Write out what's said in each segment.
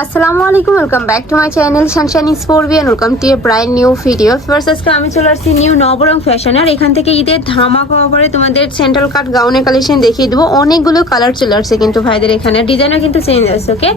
আসসালামু আলাইকুম welcome back to my channel sunshine স্পোর্বিয়ান welcome to a brand new video first আজকে আমি চলে আসছি নিউ নবরং ফ্যাশন আর এখান থেকে ঈদের ধামাকা অফারে তোমাদের সেন্ট্রাল কাট গাউনের কালেকশন দেখিয়ে দেবো। অনেকগুলো কালার চলে আসছে কিন্তু ভাইদের এখানে। ডিজাইনও কিন্তু চেঞ্জ আছে ওকে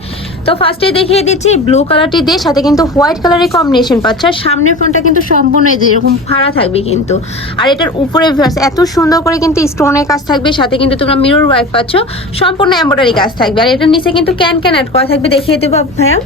তো ফার্স্টে দেখিয়ে দিচ্ছি ব্লু কালারটি দিয়ে, সাথে কিন্তু হোয়াইট কালারের কম্বিনেশন পাচ্ছ। আর সামনের ফোনটা কিন্তু সম্পূর্ণ এই যে এরকম ফাড়া থাকবে কিন্তু। আর এটার উপরে viewers এত সুন্দর করে কিন্তু স্টোনের কাজ থাকবে, সাথে কিন্তু তোমরা মিরর ওয়ার্ক পাচ্ছ। সম্পূর্ণ এমব্রয়ডারি কাজ থাকবে। আর এটার নিচে কিন্তু ক্যান ক্যান অ্যাড করা থাকবে, দেখিয়ে দেবো ভাইয়া?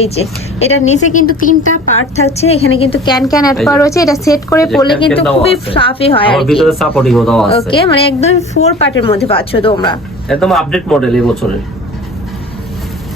এই যে নিচে কিন্তু তিনটা পার্ট থাকছে এখানে কিন্তু ক্যান ক্যান অ্যাড করা রয়েছে এটা সেট করে can কিন্তু খুবই ফ্লাফি হয় আর ভিতরে সাপোর্টিং দেওয়া আছে। ওকে মানে একদম ফোর পার্টের মধ্যে পাচ্ছ তোমরা। একদম আপডেট মডেল এই বছরের।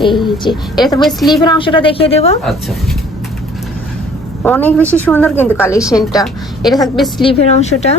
এই যে এটা তোমাকে স্লিভের অংশটা দেখিয়ে দেবো। আচ্ছা। অনেক বেশি সুন্দর কিন্তু কালেকশনটা এটা থাকবে স্লিভের অংশটা।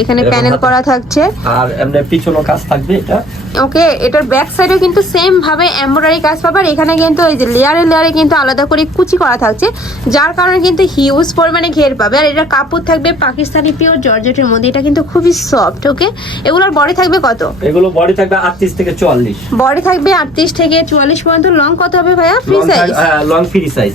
এখানে প্যানেল করা থাকছে। আর এমনি পিছনও কাজ থাকবে এটা? ওকে এটার ব্যাক সাইডেও কিন্তু সেম ভাবে এমব্রয়ডারি কাজ পাবে আর এখানে কিন্তু এই যে লেয়ারে লেয়ারে কিন্তু আলাদা করে কুচি করা থাকছে যার কারণে কিন্তু হিউজ পরিমাণে ঘের পাবে। আর এটা কাপড় থাকবে পাকিস্তানি পিওর জর্জেটের মধ্যে এটা কিন্তু খুবই সফট ওকে? এগুলোর বডি থাকবে কত? এগুলো বডি থাকবে আটত্রিশ থেকে চুয়াল্লিশ। বডি থাকবে আটত্রিশ থেকে চুয়াল্লিশ পর্যন্ত। লং কত হবে ভাইয়া? Free size long free size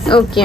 okay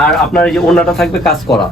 আর আপনার এই যে ওড়নাটা থাকবে কাজ করা।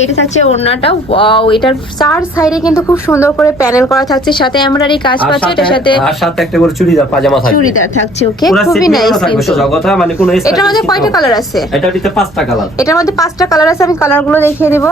এটা থাকছে ওড়নাটা। ওয়াও এটার চার সাইডে কিন্তু খুব সুন্দর করে প্যানেল করা থাকছে। সাথে এমব্রয়ডারি কাজ পাচ্ছে এটার সাথে আর সাথে একটা করে চুড়িদার পাজামা থাকবে। চুড়িদার থাকছে ওকে খুবই নাইস কিন্তু। কথা মানে কোনো এটার মধ্যে কয়টা কালার আছে? এটা দিতে পাঁচটা কালার এটার মধ্যে পাঁচটা কালার আছে আমি কালারগুলো দেখিয়ে দেবো।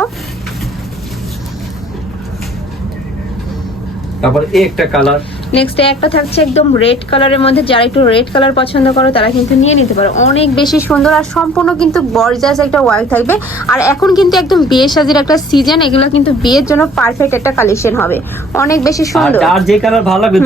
তারপর এই একটা কালার নেক্সট একটা থাকছে একদম রেড কালারের মধ্যে যারা একটু রেড কালার পছন্দ করো তারা কিন্তু নিয়ে নিতে পারো। অনেক বেশি সুন্দর আর সম্পূর্ণ কিন্তু গর্জাস একটা ওয়ার্ক থাকবে। আর এখন কিন্তু একদম বিয়ে সাজির একটা সিজন এগুলো কিন্তু বিয়ের জন্য পারফেক্ট একটা কালেকশন হবে। অনেক বেশি সুন্দর। যার যে কালার ভালো লাগবে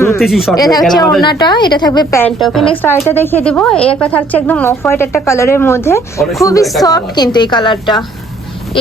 শর্ট এটা থাকছে ওড়নাটা এটা থাকবে প্যান্ট। ওকে হ্যাঁ। নেক্সট আরেকটা দেখিয়ে দিব। এই একটা থাকছে একদম অফ হোয়াইট একটা কালারের মধ্যে। খুবই সফট কিন্তু এই কালারটা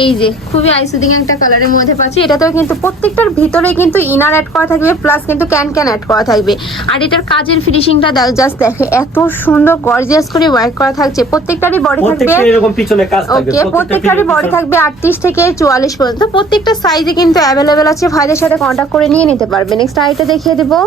এই যে খুবই আইসুদিং একটা কালারের মধ্যে পাচ্ছি। এটাতেও কিন্তু প্রত্যেকটার ভিতরে কিন্তু ইনার অ্যাড করা থাকবে প্লাস কিন্তু ক্যান ক্যান অ্যাড করা থাকবে। আর এটার কাজের ফিনিশিংটা দেখ জাস্ট দেখে এত সুন্দর গর্জিয়াস করে ওয়ার্ক করা থাকছে। প্রত্যেকটারই বডি থাকবে। প্রত্যেকটা এরকম পিছনে কাজ থাকবে ওকে প্রত্যেকটারই বডি থাকবে আটত্রিশ থেকে চুয়াল্লিশ পর্যন্ত। প্রত্যেকটা সাইজে কিন্তু অ্যাভেলেবেল আছে। ভাইদের সাথে কন্ট্যাক্ট করে নিয়ে নিতে পারবে। নেক্সট আইটা দেখিয়ে দেবো।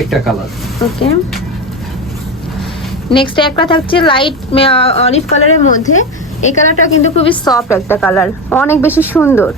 একটা কালার ওকে নেক্সট একটা থাকছে লাইট অলিভ কালারের মধ্যে। এই কালারটা কিন্তু খুবই সফট একটা কালার অনেক বেশি সুন্দর।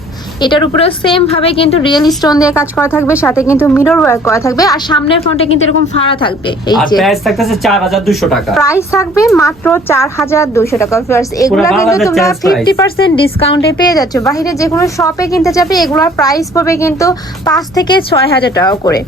এটার উপরে সেম ভাবে কিন্তু রিয়েল স্টোন দিয়ে কাজ করা থাকবে সাথে কিন্তু মিরর ওয়ার্ক করা থাকবে আর সামনের ফ্রন্টে কিন্তু এরকম ফাড়া থাকবে। এই যে প্রাইস থাকতেছে চার হাজার দুশো টাকা। প্রাইস থাকবে মাত্র চার হাজার দুশো টাকা ফার্স্ট এগুলা কিন্তু তোমরা chance price। ফিফটি পার্সেন্ট ডিসকাউন্টে পেয়ে যাচ্ছ। বাইরে যে কোনো শপে কিনতে যাবে এগুলোর প্রাইস পড়বে কিন্তু পাঁচ থেকে ছয় হাজার টাকা করে।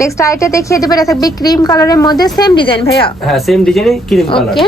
নেক্সট আইটা দেখিয়ে দেবে এটা থাকবে ক্রিম কালারের মধ্যে সেম ডিজাইন ভাইয়া। হ্যাঁ সেম ডিজাইনে cream colour okay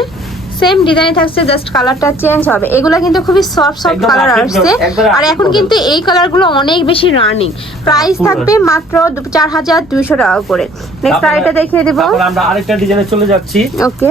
same design থাকছে জাস্ট কালারটা চেঞ্জ হবে। এগুলো কিন্তু খুবই সফট সফট কালার আসছে। আর এখন কিন্তু এই কালারগুলো অনেক বেশি রানিং প্রাইস থাকবে মাত্র চার হাজার দুইশো টাকা করে। নেক্সট আরেকটা দেখিয়ে দেবো। আমরা আরেকটা ডিজাইনে চলে যাচ্ছি। ওকে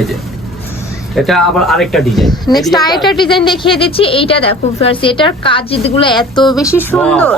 এই যে এটা আবার আরেকটা ডিজাইন নেক্সট আরেকটা ডিজাইন দেখিয়ে দিচ্ছি এইটা দেখো এটার কাজগুলো এত বেশি সুন্দর।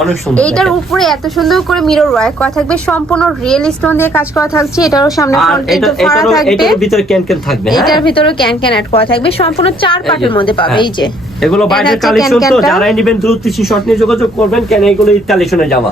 এইটার উপরে এত সুন্দর করে মিরর ওয়ার্ক করা থাকবে সম্পূর্ণ রিয়েল স্টোন দিয়ে কাজ করা থাকছে এটারও সামনে ফ্রন্ট কিন্তু ফাড়া থাকবে। এটার ভিতরে ক্যান ক্যান থাকবে হ্যাঁ? এটার ভিতরে ক্যান ক্যান অ্যাড করা থাকবে সম্পূর্ণ চার এই পার্টের মধ্যে পাবে হ্যাঁ। এই যে। এগুলো বাইরের কালেকশন তো। যারাই নেবেন দ্রুত শর্ট নিয়ে যোগাযোগ করবেন কেন এগুলো কালেকশনের জামা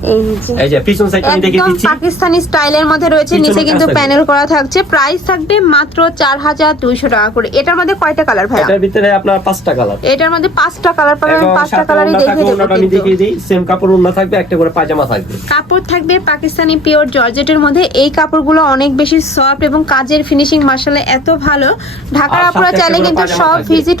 এই যে এই যে পিছন সাইড আমি দেখিয়ে একদম দিচ্ছি। পাকিস্তানি স্টাইলের মধ্যে রয়েছে নিচে কিন্তু প্যানেল করা থাকছে। প্রাইস থাকবে মাত্র চার হাজার দুইশো টাকা করে। এটার মধ্যে কয়টা কালার ভাইয়া? এটার ভিতরে আপনার পাঁচটা কালার এটার মধ্যে পাঁচটা কালার পাবেন পাঁচটা কালারই দেখিয়ে থাকবে, দেবো আমি দেখিয়ে দিই। সেম কাপড় ওড়না থাকবে একটা করে পায়জামা থাকবে। কাপড় থাকবে পাকিস্তানি পিওর জর্জেটের মধ্যে। এই কাপড়গুলো অনেক বেশি সফট এবং কাজের ফিনিশিং মার্শালে এত ভালো। ঢাকার আপুরা চাইলে কিন্তু সব ভিজিট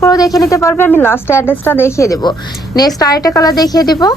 করে দেখে নিতে পারবে। আমি লাস্ট অ্যাড্রেসটা দেখিয়ে দেবো। নেক্সট আরেকটা কালার দেখিয়ে দেবো।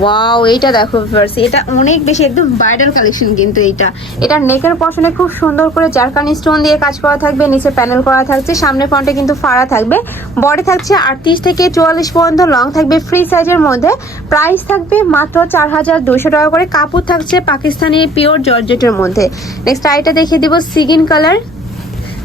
ওয়াও এইটা দেখো ফার্স্ট এটা অনেক বেশি একদম ব্রাইডাল কালেকশন কিন্তু এইটা। এটা নেকের পশনে খুব সুন্দর করে জারকানি স্টোন দিয়ে কাজ করা থাকবে, নিচে প্যানেল করা থাকছে, সামনে ফ্রন্টে কিন্তু ফাড়া থাকবে। বডি থাকছে আটত্রিশ থেকে চুয়াল্লিশ পর্যন্ত লং থাকবে ফ্রি সাইজের মধ্যে। প্রাইস থাকবে মাত্র চার হাজার দুশো টাকা করে। কাপড় থাকছে পাকিস্তানি পিওর জর্জেটের মধ্যে। নেক্সট আইটা দেখিয়ে দিব সিগিন কালার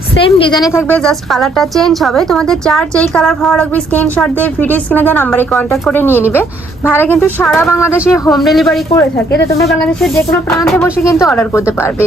সেম ডিজাইনে থাকবে জাস্ট কালারটা চেঞ্জ হবে। তোমাদের যার যেই কালার ভালো লাগবে স্ক্রিনশট দিয়ে ভিডিও স্ক্রিনে দেওয়া নাম্বারে কন্ট্যাক্ট করে নিয়ে নিবে। ভাইরা কিন্তু সারা বাংলাদেশে হোম ডেলিভারি করে থাকে, তো তোমরা বাংলাদেশের যে কোনো প্রান্তে বসে কিন্তু অর্ডার করতে পারবে।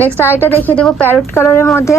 নেক্সট আইটা দেখিয়ে দেবো প্যারট কালারের মধ্যে।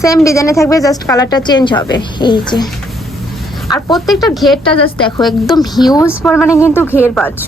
সেম ডিজাইনে থাকবে জাস্ট কালারটা চেঞ্জ হবে। এই যে। আর প্রত্যেকটা ঘেরটা জাস্ট দেখো, একদম হিউজ পরিমাণে কিন্তু ঘের পাচ্ছ।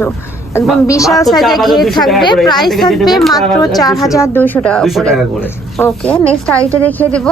একদম বিশাল সাইজে সাইজের 4,200 থাকবে। প্রাইস থাকবে মাত্র 4,200 চার হাজার দুইশো টাকা 200 করে। ওকে নেক্সট আইটা দেখিয়ে দেব।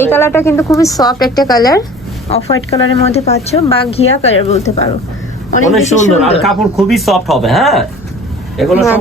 এই কালারটা কিন্তু খুবই সফট একটা কালার অফ হোয়াইট কালারের মধ্যে পাচ্ছ বা ঘিয়া কালার বলতে পারো। অনেক সুন্দর। আর কাপড় খুবই সফট হবে হ্যাঁ?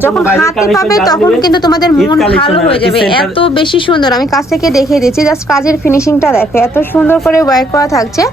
যখন হাতে পাবে তখন কিন্তু তোমাদের মন ভালো হয়ে যাবে। এত বেশি সুন্দর আমি কাছ থেকে দেখিয়ে দিচ্ছি জাস্ট কাজের ফিনিশিংটা দেখো এত সুন্দর করে ওয়ার্ক করা থাকছে।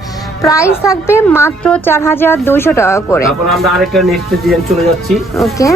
প্রাইস থাকবে মাত্র চার হাজার দুইশো টাকা করে। তারপর আমরা আরেকটা নেক্সট ডিজাইন চলে যাচ্ছি। ওকে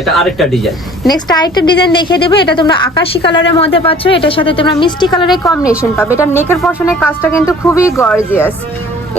এটা আরেকটা ডিজাইন নেক্সট আরেকটা ডিজাইন দেখিয়ে দেবো এটা তোমরা আকাশি কালারের মধ্যে পাচ্ছ এটার সাথে তোমরা মিষ্টি কালারের কম্বিনেশন পাবে। এটা নেকের পশনের কাজটা কিন্তু খুবই গর্জিয়াস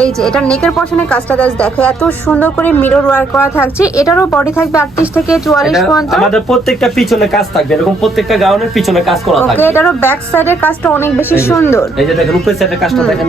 এই যে এটা নেকের পশনের কাজটা জাস্ট দেখো এত সুন্দর করে মিরর ওয়ার্ক করা থাকছে। এটারও বডি থাকবে আটত্রিশ থেকে চুয়াল্লিশ এটা পর্যন্ত। আমাদের প্রত্যেকটা পিছনে কাজ থাকবে এরকম প্রত্যেকটা গাউনের পিছনে কাজ করা থাকবে। ওকে এটারও ব্যাক সাইডের কাজটা অনেক বেশি সুন্দর। এই যে দেখেন উপরের সাইডের কাজটা দেখেন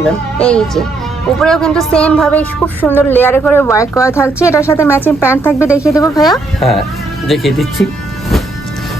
এই যে উপরেও কিন্তু সেম ভাবে খুব সুন্দর লেয়ারে করে ওয়ার্ক করা থাকছে। এটার সাথে ম্যাচিং প্যান্ট থাকবে দেখিয়ে দেবো ভাইয়া। হ্যাঁ দেখিয়ে দিচ্ছি।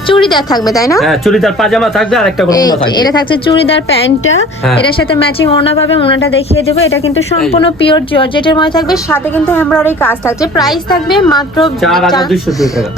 চুড়িদার থাকবে তাই না? হ্যাঁ চুড়িদার পাজামা থাকবে আর একটা করে ওড়না থাকবে। এটা থাকছে চুড়িদার প্যান্টটা। হ্যাঁ। এটার সাথে ম্যাচিং ওড়না পাবে ওড়নাটা দেখিয়ে দেবো। এটা কিন্তু সম্পূর্ণ পিওর জর্জেটের মধ্যে থাকবে। সাথে কিন্তু এমব্রয়ডারি কাজ থাকছে। প্রাইস থাকবে মাত্র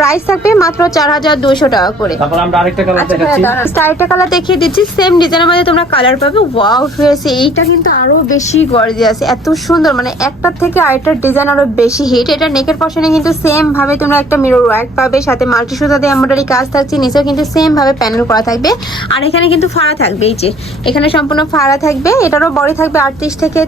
প্রাইস থাকবে মাত্র চার হাজার দুইশো টাকা করে। তারপর আমরা আরেকটা কালার আচ্ছা দেখাচ্ছি। স্টাইলটা কালার দেখিয়ে দিচ্ছি। সেম ডিজাইনের মধ্যে তোমরা কালার পাবে। ওয়াও হয়েছে এইটা কিন্তু আরও বেশি গর্জিয়াস এত সুন্দর মানে একটার থেকে আরেকটার ডিজাইন আরও বেশি হিট এটা নেকের পশনে কিন্তু সেম ভাবে তোমরা একটা মিরর ওয়ার্ক পাবে সাথে মাল্টি সুতাতে এমব্রয়ডারি কাজ থাকছে। নিচেও কিন্তু সেম ভাবে প্যানেল করা থাকবে। আর এখানে কিন্তু ফাড়া থাকবে, এই যে। এখানে সম্পূর্ণ ফাড়া থাকবে, এটারও বডি থাকবে আটত্রিশ থেকে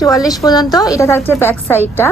চুয়াল্লিশ পর্যন্ত, এটা থাকছে ব্যাক সাইডটা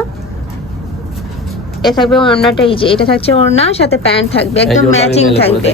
এ থাকবে ওড়নাটা এই যে এটা থাকছে ওড়না সাথে প্যান্ট থাকবে একদম ম্যাচিং থাকবে।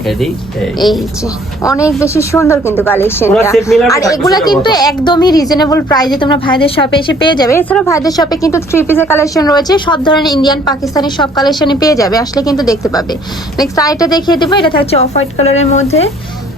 এই। যে অনেক বেশি সুন্দর কিন্তু কালেকশনটা আর এগুলা কিন্তু একদমই রিজনেবল প্রাইসে তোমরা ভাইদের শপে এসে পেয়ে যাবে। এছাড়াও ভাইদের শপে কিন্তু থ্রি পিসের কালেকশন রয়েছে। সব ধরনের ইন্ডিয়ান পাকিস্তানি সব কালেকশনই পেয়ে যাবে আসলে কিন্তু দেখতে পাবে। নেক্সট আইটা দেখিয়ে দেবো এটা থাকছে অফ হোয়াইট কালারের মধ্যে।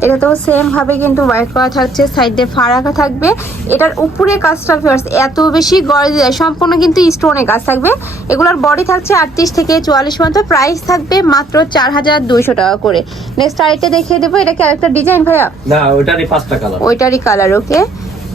এটা তো সেম ভাবে কিন্তু ওয়ার্ক করা থাকছে সাইডে ফাড়াকা থাকবে। এটার উপরে কাজটা ফিয়ার্স এত বেশি গর্জিয়াস সম্পূর্ণ কিন্তু স্টোনে কাজ থাকবে। এগুলোর বডি থাকছে আটত্রিশ থেকে চুয়াল্লিশ পর্যন্ত প্রাইস থাকবে মাত্র চার হাজার দুইশো টাকা করে। নেক্সট আরেকটা দেখিয়ে দেবো এটা কি ক্যারেক্টার ডিজাইন ভাইয়া? না ওটারই পাঁচটা কালার ওইটারই কালার ওকে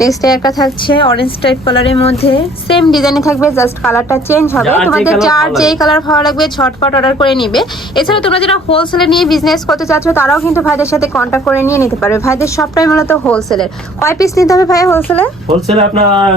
নেক্সট একটা থাকছে অরেঞ্জ টাইপ কালারের মধ্যে। সেম ডিজাইনে থাকবে জাস্ট কালারটা চেঞ্জ হবে। তোমাদের যার যেই কালার ভালো লাগবে ঝটপট অর্ডার করে নিবে। এছাড়া তোমরা যারা হোলসেলে নিয়ে বিজনেস করতে চাচ্ছ তারাও কিন্তু ভাইদের সাথে কন্ট্যাক্ট করে নিয়ে নিতে পারবে। ভাইদের সবটাই মূলত হোলসেলের কয় পিস নিতে হবে ভাই হোলসেলে হোলসেলে আপনার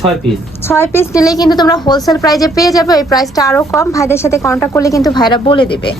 ছয় পিস ছয় পিস নিলেই কিন্তু তোমরা হোলসেল প্রাইজে পেয়ে যাবে। ওই প্রাইসটা আরও কম। ভাইদের সাথে কন্ট্যাক্ট করলে কিন্তু ভাইরা বলে দেবে।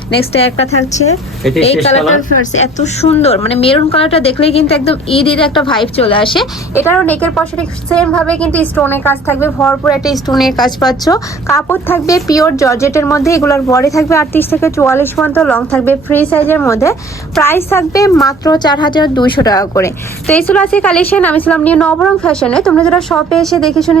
নেক্সট একটা থাকছে। এই শেষ কালারটার ফার্স্ট এত সুন্দর। মানে মেরুন কালারটা দেখলেই কিন্তু একদম ঈদ ঈদ একটা ভাইব চলে আসে। এটারও নেকের পাশে সেম ভাবে কিন্তু স্টোনের কাজ থাকবে। ভরপুর একটা স্টোনের কাজ পাচ্ছ। কাপড় থাকবে পিওর জর্জেটের মধ্যে এগুলোর বডি থাকবে আটত্রিশ থেকে চুয়াল্লিশ পর্যন্ত লং থাকবে ফ্রি সাইজের মধ্যে। প্রাইস থাকবে মাত্র চার হাজার দুইশো টাকা করে। তো এই ছিল আজকে কালেকশন আমি ছিলাম নিউ নবরং ফ্যাশনে তোমরা যারা শপে এসে দেখে শুনে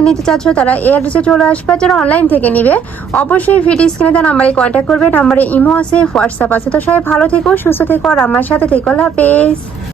নিতে চাচ্ছ তারা এই অ্যাড্রেসে চলে আসবে। যারা অনলাইন থেকে নিবে অবশ্যই ভিডিও স্ক্রিনে তার নাম্বারে কন্ট্যাক্ট করবে। নাম্বারে ইমো আছে। হোয়াটসঅ্যাপ আছে। তো সবাই ভালো থেকো সুস্থ থেকো আর আমার সাথে থেকো। হাফেজ।